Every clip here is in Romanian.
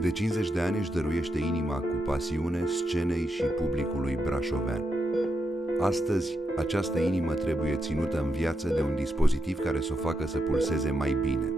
De 50 de ani își dăruiește inima cu pasiune scenei și publicului brașovean. Astăzi, această inimă trebuie ținută în viață de un dispozitiv care să o facă să pulseze mai bine.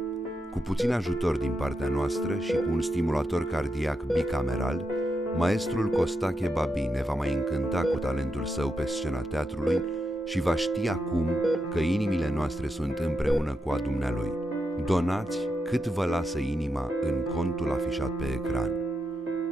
Cu puțin ajutor din partea noastră și cu un stimulator cardiac bicameral, maestrul Costache Babi ne va mai încânta cu talentul său pe scena teatrului și va ști acum că inimile noastre sunt împreună cu a dumnealui. Donați cât vă lasă inima în contul afișat pe ecran.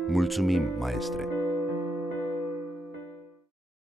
Mulțumim, maestre!